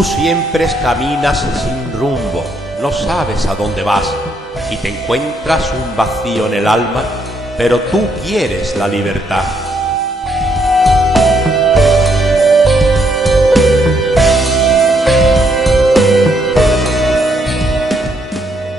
siempre caminas sin rumbo, no sabes a dónde vas y te encuentras un vacío en el alma, pero tú quieres la libertad.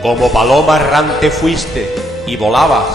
Como paloma errante fuiste y volabas,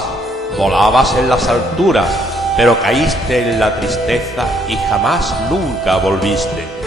volabas en las alturas, pero caíste en la tristeza y jamás nunca volviste.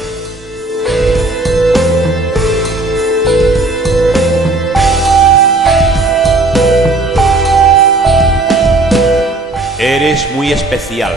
Eres muy especial.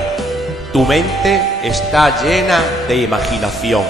Tu mente está llena de imaginación,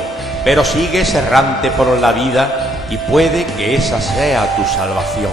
pero sigues errante por la vida y puede que esa sea tu salvación.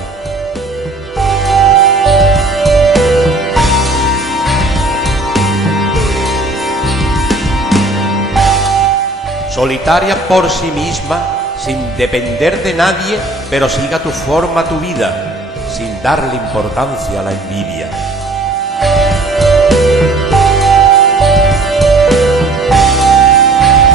Solitaria por sí misma, sin depender de nadie, pero siga tu forma tu vida, sin darle importancia a la envidia.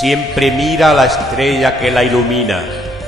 Siempre mira a la estrella que la ilumina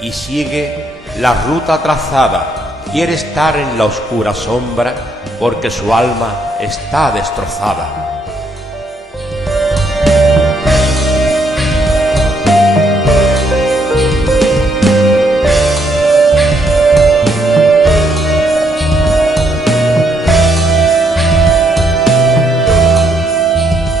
y sigue la ruta trazada. Quiere estar en la oscura sombra porque su alma está destrozada.